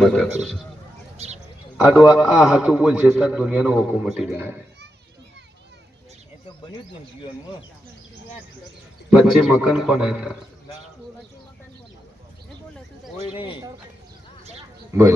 બતાતો છે આ આ હાથું બોલ છે તાર દુનિયાનો ઓકો મટી જાય પછી મકાન કોને હતા? કોઈ નહીં બોલ.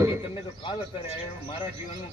મારા જીવનમાં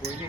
કોઈને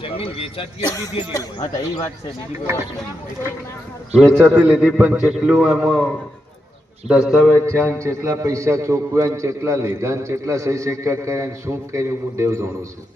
જમીન વેચાતી લીધેલી હોય. હા તો એ વાત છે બીજી કોઈ વાત નહીં. વેચાતી લીધી પણ જેટલું આમાં દસ્તાવેજ થયા ને જેટલા પૈસા ચોકવ્યા ને જેટલા લીધા ને જેટલા સહી સિક્કા કર્યા ને શું કર્યું હું દેવ જાણું છું.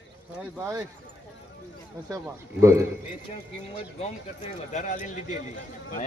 બરાબર. વેચાણ કિંમત ગમ કરતા વધારે આલીને લીધેલી.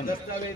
દસ્તાવેજ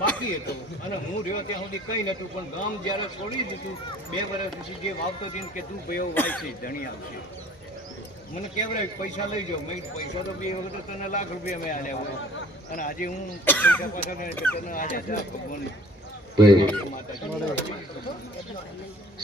બાકી હતો. અને હું રહ્યો ત્યાં સુધી કંઈ નહોતું પણ ગામ જ્યારે છોડી દીધું બે વર્ષ પછી જે વાવતો હતી કે તું ભાઈઓ વાય છે ધણી આવશે. મને કેવડાય પૈસા લઈ જાઓ. મેં પૈસા તો બે વખત તને લાખ રૂપિયા મેં આલ્યા હોય. અને આજે હું પૈસા પાછા નહીં તને આજે જા ભગવાન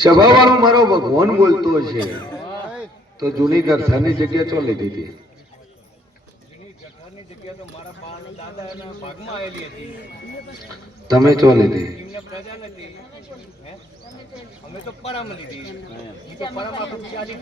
સભાવાળો મારો ભગવાન બોલતો છે. તો જૂની ગરથાની જગ્યા ચો લીધી હતી?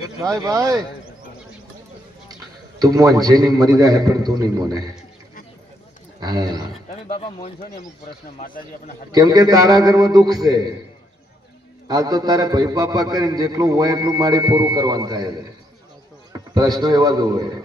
ઘટના ભાઈ ભાઈ. તું નહીં મરી જાય પણ તું નહીં મોને. તમે કેમ કે તારા ઘરમાં દુઃખ છે. હાલ તો તારે ભાઈ પાપા કરીને જેટલું હોય એટલું મારી પૂરું કરવાનું થાય છે. પ્રશ્નો એવા જ હોય.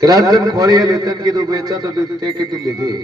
કરાચન ખોળીએ લીધે કીધું વેચા તો તે કીધું લીધી.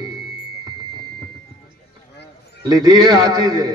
લીધી એ સાચી છે.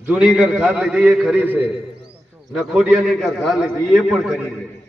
જૂની ગરથાર લીધી એ ખરી છે. નખોડિયાની ગરથાર લીધી એ પણ ખરી છે.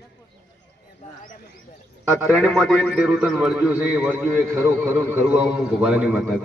આ ત્રણમાંથી એક દેરું તને વળગ્યું છે, એ વળગ્યું એ ખરો ખરું ખરું, આવું હું ગોબારાની માતા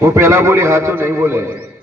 હું પેલા બોલી સાચું નહીં બોલે.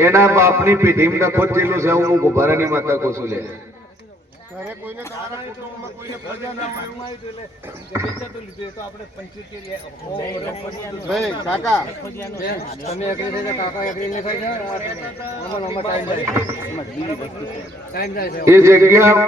એના બાપની પેઢી નખોદ જેટલું છે હું ગુભારાની માતા કોશું લે. ઘરે કોઈને તમારા કુટુંબમાં કોઈને પ્રજા ના હોય એમાં આવ્યું એટલે વેચાતું લીધું એ તો આપણે પંચોતેર એ- ઓ, ઓ, ભાઈ કાકા તમે અગ્રી થઈ કાકા અગ્રી નહીં થઈ જાય એ જગ્યા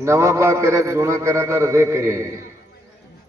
નવા બાપ કરે કે જૂના કરે તાર જે કરીએ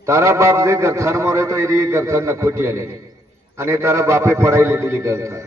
તારા બાપ જે ગરથાનમાં રહેતો એ ગરથાન ના ખોટિયા લે. અને તારા બાપે પડાઈ લીધેલી ગરથાન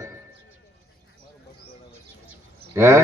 હે?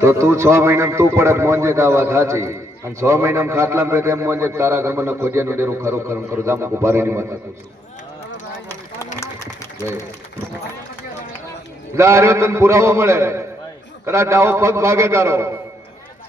તો તું છ મહિના તું પડત મોંજે ગાવા સાચી અને છ મહિના ખાટલા પે તેમ મોંજે તારા ઘર મને ખોજે નું ડેરું ખરું ખરું ખરું જામ માતા છું. જય. જા રહ્યો તને પુરાવો મળે. કદાચ ડાવો પગ ભાગે તારો.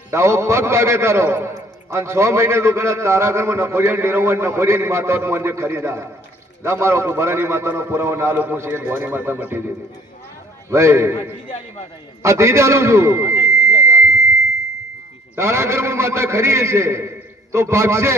ડાવો પગ ભાગે તારો. અને છ મહિને તું કદાચ તારા ઘરમાં નફોડિયા ડેરવવા નફોડિયાની માતા મને ખરીદા ના, મારો કુંભારાની માતાનો પુરાવો ના લોકો છે ભવાની માતા મટી દીધી ભાઈ, આ દીદારું છું. તારા ઘરમાં માતા ખરી છે, તો ભાગશે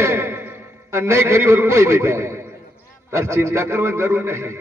અને નહીં ખરી હોય કોઈ નહીં થાય. તાર ચિંતા કરવાની જરૂર નહીં.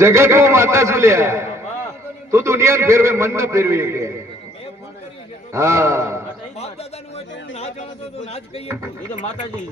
જગતમાં માતા શું લ્યા? તું દુનિયાને ફેરવે, મન ન ફેરવી કે.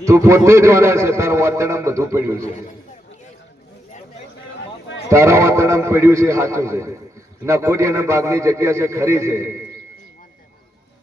તો પોતે જ છે, તારું વાતડામાં બધું પડ્યું છે. તારા વાતડામાં પડ્યું છે, સાચું છે. નકોડી અને બાગની જગ્યા છે, ખરી છે.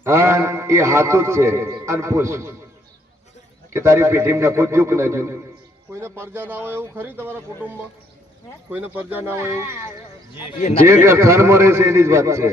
હા, એ હાથું જ છે. અને કે તારી પેઢી નખો જુક ન જુ કોઈને પરજા ના હોય એવું ખરી તમારા કુટુંબમાં? કોઈને પરજા ના હોય જે ગરથાનમાં રહે છે એની જ વાત છે.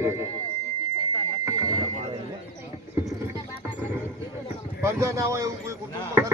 પરજા ના હોય એવું કોઈ કુટુંબમાં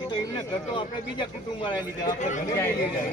તો એમને ઘર આપણે બીજા કુટુંબ વાળા લીધા આપણે ઘરે નહીં લીધા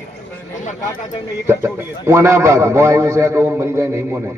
અમારા કાકા તમને એક જ છોડી હતી. કોના આવ્યું છે તો મરી જાય નહીં મોને.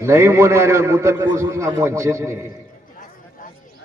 નહીં મોને અરે હું તને કહું છું કે આ મોન છે જ નહીં.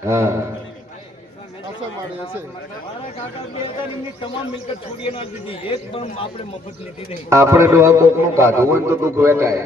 હા. હશે મારી હશે મારા કાકા બે હતા ને એમની તમામ મિલકત છોડીએ ના દીધી. એક પણ આપણે મફત લીધી નહીં આપણે ડોહા કોકનું કાઢવું હોય તો દુઃખ વેટાય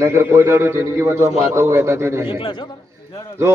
નગર કોઈ દાડો જિંદગીમાં તો માતાઓ વેટાતી નહીં. જો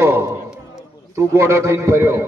તું ગોડો થઈને ફર્યો.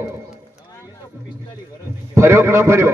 ફર્યો કે ન ફર્યો?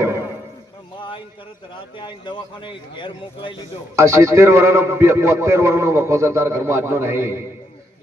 પણ માં આઈને તરત રાતે આઈને દવાખાને ઘેર મોકલાઈ લીધો. આ સિત્તેર વર્ષનો બોતેર વર્ષનો વખો છે તારા ઘરમાં આજનો નહીં.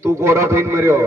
તું ગોડો થઈને મર્યો.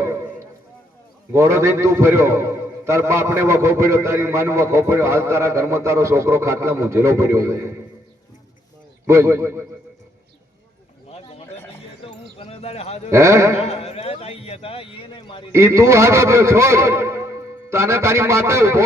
ગોડો થઈને તું ફર્યો. તાર બાપને વખો પડ્યો, તારી માન વખો પડ્યો. હાલ તારા ઘરમાં તારો છોકરો ખાટલા મૂંઝેલો પડ્યો બોલ.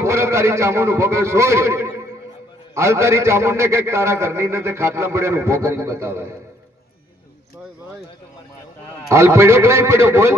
કરે તારી ચામુંડ ઊભો કરે હાલ તારી ચામુંડ ને કંઈક તારા ઘરની તે ખાટલા પડ્યા ઊભો કરીને બતાવે. હાલ પડ્યો કે નહીં પડ્યો? બોલ.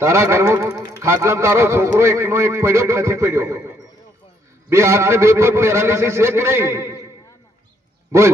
તારા ઘરમાં ખાટલા તારો છોકરો એકનો એક પડ્યો કે નથી પડ્યો? બે હાથ ને બે પગ પેરાલિસિસ છે કે નહીં? બોલ.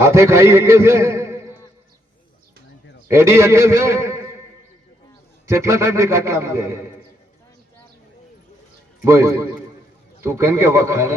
હાથે ખાઈ શકે છે? એડી શકે છે? કેટલા ટાઈમથી ખાટલા છે બોલ. તું કેમ કે વખાણ.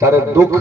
તારે દુઃખ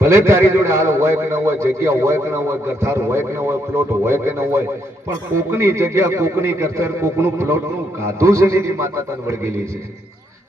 ભલે તારી જોડે હાલ હોય કે ન હોય, જગ્યા હોય કે ન હોય, ગરથાર હોય કે ન હોય પ્લોટ હોય કે ન હોય, પણ કોકની જગ્યા, કોકની ગરથાર, કોકનું પ્લોટનું ગાધું છે ને માતા તન વળગેલી છે.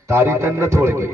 તારી તન નથી વળગી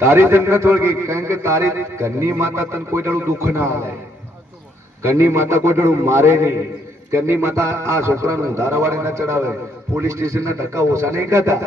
તારી તન નથી વળગી કારણ કે તારી ઘરની માતા તને કોઈ દાડું દુઃખ ના આવે ઘરની માતા કોઈ દાડું મારે નહીં. ઘરની માતા આ છોકરાનું ધારાવાળે ના ચડાવે. પોલીસ સ્ટેશન ના ધક્કા ઓછા નહીં કરતા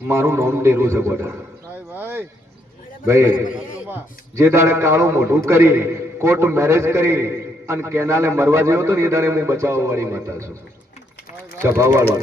મારું નોમ ડેરું છે બધા ભાઈ જે દાડે કાળું મોઢું કરી કોર્ટ મેરેજ કરી અને કેનાલે મરવા જેવો ને એ દાડે હું બચાવવા વાળી માતા છું. સભા વાળો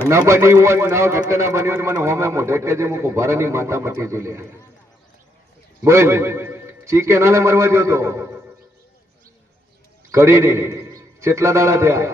ન બની હોય, ન ઘટના બની હોય મને હોમે મોઢે કે જે હું કુભારાની માતા મટી તું લે બોલ. ચી કેનાલે મરવા જેવો તો? કડી નહીં કેટલા દાડા થયા?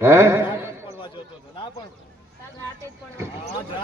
હે પડવા જતો હતો ના પણ આજ રાતે એટલે કીધ હેઠું અમારે ત્યાં બેબી આલ્યા કે ભાઈ કેનાલ પડવા જો ખાવાય નહીં દે બોલ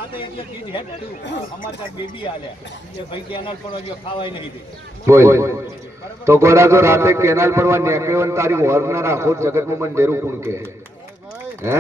તો ગોડા તો રાતે કેનાલ પરવા નીકળ્યો ને તારી વરના રાખો જગતમાં મને ડેરું કુણ કે. હે?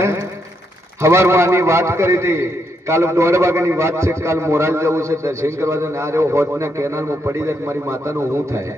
હવારમાં આની વાત કરી હતી. કાલ દોઢ વાગ્યાની વાત છે કાલ મોરાલ જવું છે દર્શન કરવા છે ના રહ્યો હોજના કેનાલમાં પડી જાય મારી માતાનું હું થાય?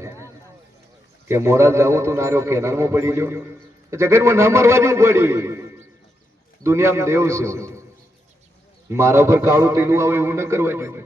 કે મોરાલ જવું તું ના રહ્યો કેનાલમાં પડી ગયો? જગતમાં ના મરવા જેવું પડી. દુનિયામાં દેવ છું મારા ઉપર કાળું તેલું આવે એવું ન કરવા જોઈએ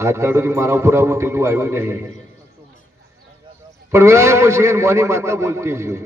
આજ દાડોથી મારા ઉપર આવું તેલું આવ્યું નહીં. પણ વેળાએ પૂછીએ મોની માતા બોલતી છું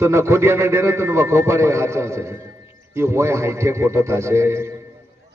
તો નખોડિયાના ડેરે તો વખો પડે હાચા છે. એ હોય હાઈઠે ખોટો થશે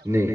નહીં.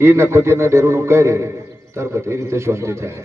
એ નખોડિયાના ડેરોનું કરે તાર બધી રીતે શાંતિ થાય.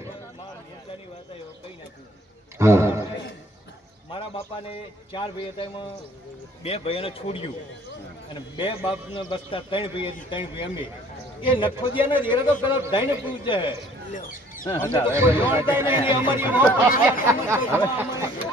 હા. ચાર ભાઈ હતા એમાં બે ભાઈઓને છોડ્યું. અને બે બાપને બસતા ત્રણ ભાઈ હતી, ત્રણ ભાઈ અમે. એ નખોદિયાના દેરા તો પેલા દઈને પૂછે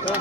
તો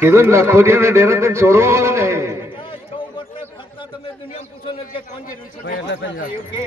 કીધું નખોડિયાના ડેરે તને છોડવા વાળા નહીં તમે દુનિયામાં પૂછો ને કે કોણ કે કે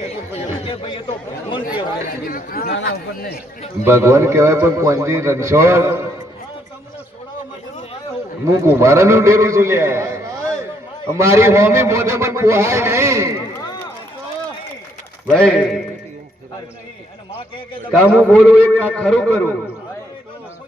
તો ભગવાન કહેવાય. પણ કોંજી રણછોડ હું કુમારા નું ડેરું છું મારી અમારી હોમી મોઢે પણ પોહાય નહીં. ભાઈ કે કામ હું બોલું એક આ ખરું કરું.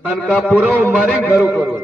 અને કા પૂરો મારી ખરું કરું.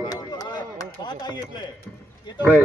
ખાતું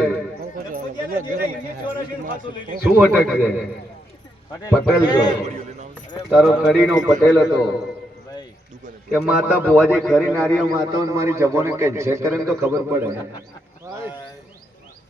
શું અટક છે? પટેલ તો તારો કડીનો પટેલ હતો. કે માતા ભુવાજી કરી નારીઓ માતા મારી જમોને કેન્સર કરે તો ખબર પડે.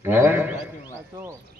હે?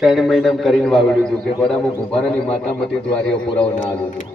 ત્રણ મહિના કરીને વાવડ્યું હતું કે ગોડા હું ગુભારાની માતા મતી દ્વારીઓ પુરાવો ના આવ્યું હતું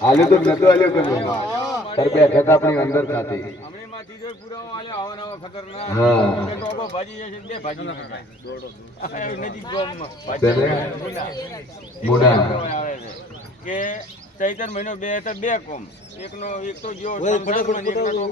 હાલ્યું તો નતો હાલ્યું કે નહીં તાર બે અખત આપણી અંદર ખાતી કે ચૈતર મહિનો બે હતા બે કોમ. એકનો એક તો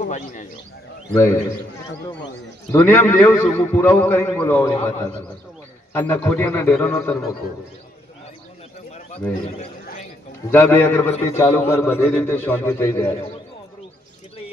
ભાજી નાખ્યો. દુનિયામાં દેવ છું હું પુરાવો કરીને બોલવાની માતા છું. આ નખોટિયાના ડેરો નો તર જા બે અગરબત્તી ચાલુ કર બધી રીતે શાંતિ થઈ જાય એટલે યાદ આવ્યું Ready?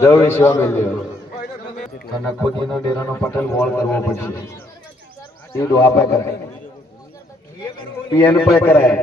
જય વિશ્વા મેલ્યો તો ડેરાનો પટેલ વોળ કરવો પડશે. એ ડોહા પે કરાય. પીએન પે કરાય.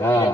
હા.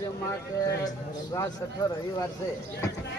જેમાં કે રાત છઠ્ઠો રવિવાર છે.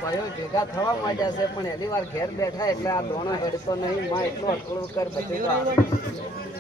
ભાઈઓ ભેગા થવા માંડ્યા છે પણ એની વાર ઘેર બેઠા એટલે આ દોણો હેડતો નહીં માં એટલો અટકળો કર બધું.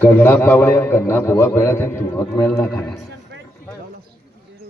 ઘરના પાવડે ઘરના ભૂવા ભેળા થઈને તું હક મેળ ના ખાય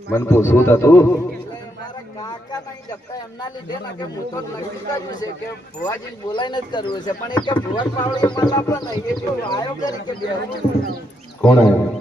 મને પૂછવું થતું? કોણ આવ્યું?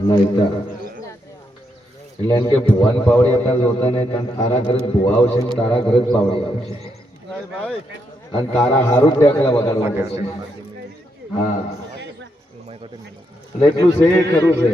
નહીતા એટલે એમ કે ભુવાન પાવડી આપણા જોતા ને તારા ઘરે ભુવા આવશે તારા ઘરે જ પાવડી આવશે. અને તારા હારું દાખલા વગાડવા છે હા. એટલે એટલું છે, ખરું છે.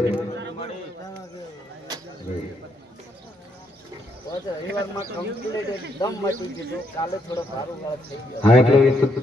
હા, એટલે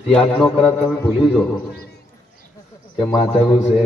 યાદ ન કરા તમે ભૂલી જો કે માથાનું છે.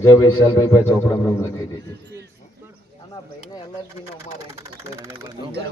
જય વિશાલભાઈ, ભાઈ ચોપડામાં નામ લખી દેજે. આના ભાઈને એલર્જી નો મારે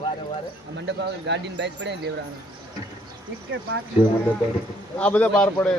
વારે વારે. મંડપ ગાડી બાઈક પડે લેવરાનો આ બધા બહાર પડે એ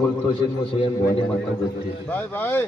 બોલતો છે હું શિયાળ ભવાની માતા બોલતી છું. ભાઈ ભાઈ.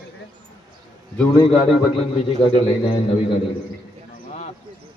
જૂની ગાડી બદલીને બીજી ગાડી લઈને નવી ગાડી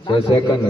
છે સેકન્ડ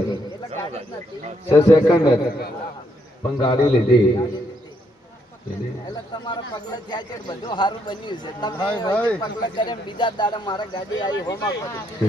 છે સેકન્ડ હતી. પણ ગાડી લીધી. એટલે તમારા પગલા થયા છે બધું સારું બન્યું છે. તમે ભાઈ. કરે બીજા દાડા મારા ગાડી આવી હોમાં પડી.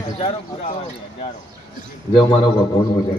જો મારો ભગવાન મજા